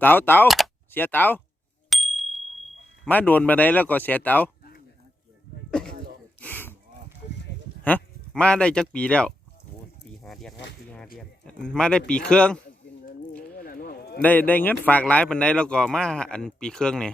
เต๋าเต๋าเสียเต๋ามาโดนมาได้แล้วก็เสียเต๋าฮะมาได้จักปีแล้วโอ้ปีห้าเดือนครับปีห้าเดือนมาได้ปีเครื่อง ได้ได้เงินฝากหลายปันไดแล้วก็มาอันปีเครื่องนี่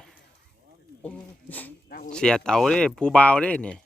เสียเต๋าเด้ผู้บ่าวเด้นี่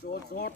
โสดโสด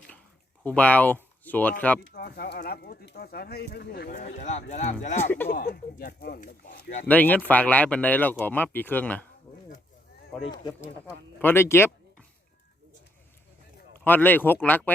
ผู้บ่าว โสดครับ ติดต่อสาวอาหรับโอ้ติดต่อสาวไทยทั้งนี้เลยอย่าลาบอย่าลาบอย่าลาบบ่อย่าท่อนแล้วบ่ได้เงินฝากหลายปันไดแล้วก็มาปีเครื่องนะพอได้เก็บเงินนะครับพอได้เก็บฮอดเลขหกหลักไป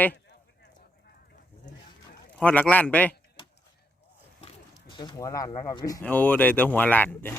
ฮอดหลักล้านไป เป็นหัวล้านแล้วครับโอ้ได้แต่หัวล้านเด้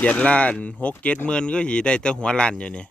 เดือนล้านหกเจ็ดหมื่นก็หีได้แต่หัวล้านอยู่นี่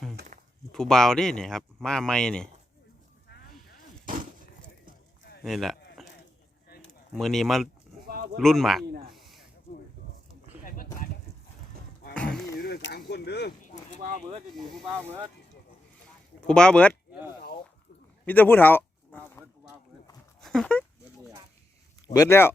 อืมผู้บ่าวเด้นี่ครับ มาใหม่นี่ นี่แหละมือนี้มารุ่นหมากมานี่อยู่ด้วยสามคนเด้อผู้บ่าวเบิดจะมีผู้บ่าวเบิดผู้บ่าวเบิดมีแต่ผู้เฒ่าเบิดแล้ว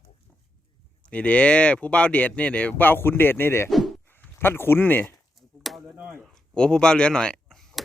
นี่เด้ผู้บ่าวเดชนี่เด้บ่าวคุณเดชนี่เด้ท่านคุณนี่ผู้บ่าวเหลือน้อยโอ้ผู้บ่าวเหลือหน่อย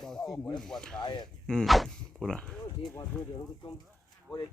บ่าวซิ่งนี่ปวดขายอะอืมพูดนะ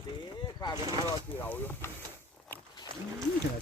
ทีบ่าวเดี๋ยวมันก็จมโอ้ยเตะข้าไปหารอชื่อเราอยู่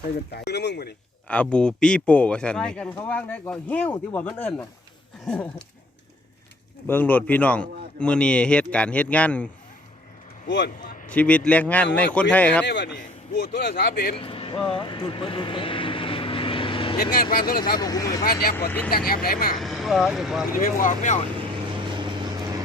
ใส่กันตายมึงนะมึงมือนี่อาบูปีโปว่าซั่นใส่นี่กันเขาว่างได้ก็เหี้ยวที่บ่มันเอิ้นน่ะเบิ่งโลดพี่น้อง มื้อนี้เฮ็ดการเฮ็ดงาน อ้วนชีวิตแรงงานในคนไทยครับพูดโทรศัพท์เป็นเออจุดเปิดจุดเปิดเฮ็ดงานผ่านโทรศัพท์บอกกูมือผ่านแอปกดติดตั้งแอปไหนมาเอออย่าว่าจะไปบอกแมว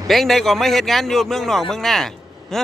เป็นใดก็มาเฮ็ดงานอยู่เมืองนอกเมืองหน้าฮะ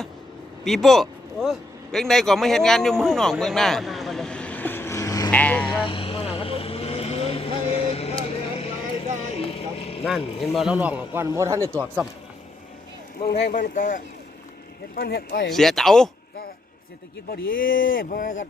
ปีโป้เออเป็นใดก็มาเฮ็ดงานอยู่เมืองนอกเมืองหน้าแอะนั่นเห็นบ่เราลองก่อนบ่ทันได้ตรวจซ้ำเมืองไทยมันก็เฮ็ดมันเฮ็ดอ้อยเสียเต๋าก็เศรษฐกิจบ่ดีเพราะงั้นก็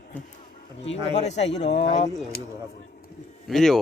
จริงบ่ได้ใส่อยู่ดอกวิดีโอ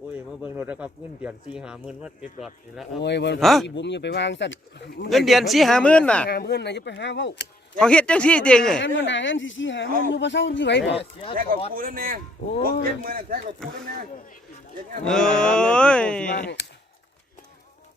โอ้ยมาเบิ่งรถนะครับเงินเดือนสี่ห้าหมื่นมาเก็บรถนี่แล้วโอ้ยบ่ฮะอีบุ๋มอย่าไปวางซั่นเงินเดือนสี่ห้าหมื่นน่ะ ห้าหมื่นน่ะอย่าไปหาเว้าเขาเฮ็ดจังซี่เด้งเอ้ยงานมันหนางานสิๆหาหมื่นอยู่บ่เซาสิไหวบ่แท็กกับกูนั่นแน่โอ้พวกเก็ยบมือน่ะแท็กกับกูนั่นแน่เอ้ย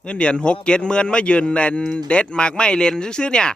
เงินเดือนหกเจ็ดหมื่นมายืนอันเด็ดหมากไม้เล่นซื่อๆเนี่ย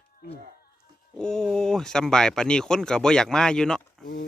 โอ้ยสำบายปานนี้คนก็บ่อยากมาอยู่เนาะ อืม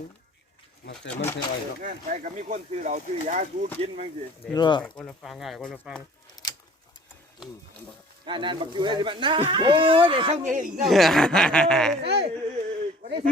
มันใส่มันใส่อ้อยเนาะงานใครก็มีคนซื้อเราซื้อยาสู้กินบางทีเออคนละฟังง่ายคนละฟังงานนั้นบักอยู่ได้สิมันน้าโอ้ยได้เซาใหญ่อีกแล้วเอ้ยบ่ได้ใส่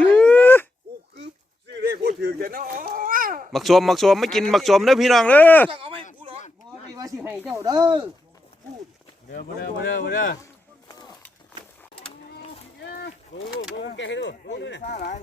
กูคือซื้อเลขกูถือแค่นั้นอ๋อมักสวมมักสวมไม่กินมักสวมเด้อพี่น้องเด้อต้องเอาไม่กูหรอกบ่ได้ว่าสิให้เจ้าเด้อเด้อมาเด้อมาเด้อมาเด้อโอ้โหแกให้ดูดูนี่ซ่าหลาย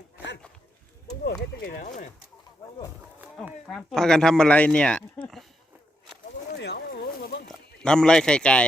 พากันทำอะไรเนี่ยทำอะไรไข่ไก่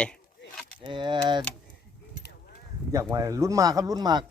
เอ่ออยากว่ารุ่นมากครับรุ่นมาก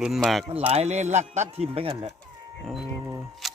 ลุ้นหมากมันหลายเลนลักตัดทิมไปกันเนี่ยโอ้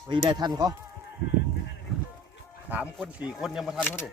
ไปได้ทันเขาสามคนสี่คนยังมาทันเขาเลย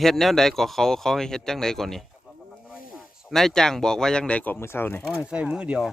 เฮ็ดแนวใดก็เขาเขาให้เฮ็ดจังใดก่อนนี่นายจ้างบอกว่าจังใดก่อนมื้อเช้านี่เขาให้ใส่มือเดียว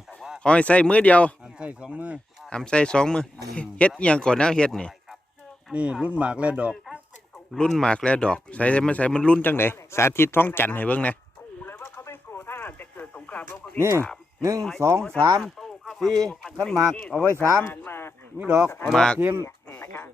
เขาให้ใส่มือเดียวหันใส่สองมือ ห้ามใส่สองมืออืมเฮ็ดอิหยังก่อนแนวเฮ็ดนี่ นี่รุ่นหมากและดอก รุ่นหมากและดอกใส่มันใส่มันรุ่นจังไดสาธิตท้องจันทร์ให้เบิ่งหนะนี่หนึ่งสองสามสี่ขั้นหมากเอาไว้สามมีดอกเอาดอกทิม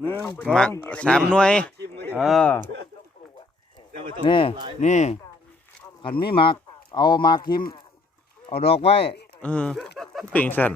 หนึ่งสอหมากงสามหน่วย เออนี่นี่ขันมีหมากเอาหมากทิมเอาดอกไว้ เออเป็นสั่น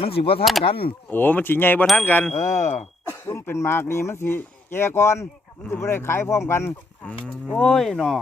มันสิบ่ทันกัน โอ้มันสิใหญ่บ่ทันกันเออซุ่มเป็นหมากนี่มันสิแก่ก่อน มันสิบ่ได้ขายพร้อมกัน อืมโอ้ยหนอ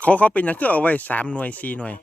เขาเขาเป็นหยังคือเอาไว้สามหน่วยสี่หน่วย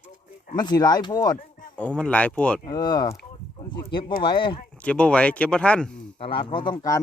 มันสิหลายโพด โอ้มันหลายโพด เออ มันสิเก็บบ่ไหวเก็บบ่ไหวเก็บบ่ทันอืมตลาดเขาต้องการ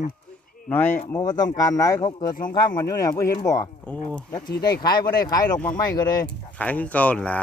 หน่อยบ่ว่าต้องการหลายเขาเกิดสงครามกันอยู่เนี่ยบ่เห็นบ่โอ้แล้วสิได้ขายบ่ได้ขายดอกมากไม้ก็เลยขายคือเก่านั่นล่ะ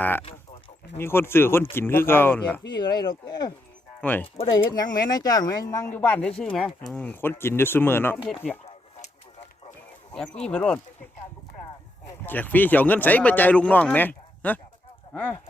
มีคนซื้อคนกินคือเก่านั่นแจล่ะกฟรีก็ได้ดอกเอ้ยโอ้ยบ่ได้เฮ็ดหยังแหม่นายจ้างแหม่นั่งอยู่บ้านซื่อๆแหม่อืมคนกินอยู่ซุมื้อเนาะคเฮ็ดเนี่ยแจกฟรีไปโลดแจกฟรีสิเอาเงินใส่มาจ่ายลูกน้องแหมเฮะ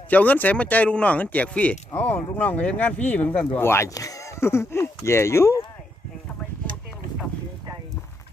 เจ้าเงินใส่มาจ่ายลูกน้องเงินแจกฟรีเอ๋อลูกน้องก็เห็นงานฟรีเพิ่งสั่นตัว วาย แย่อยู่ ทำไมปูตินถึงตัดสินใจ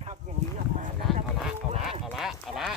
ทำอย่างนี้ออกมา เอาละเอาละเอาละ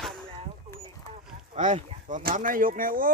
ไปส อบถามนายกเนี่ยโอ้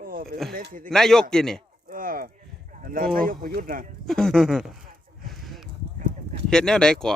โอ้เป็นเรื่องเศรษฐกิจนายกกินนี่ เออนั่นแหละนายกประยุทธ์นะเฮ็ดแนวใดก่อ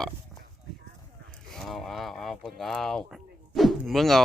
เอาเอาเอาเพิ่งเอาเบิ่งเอา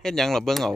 เฮ็ดหยังล่ะเบิ่งเอา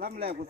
ล้ำแรกกู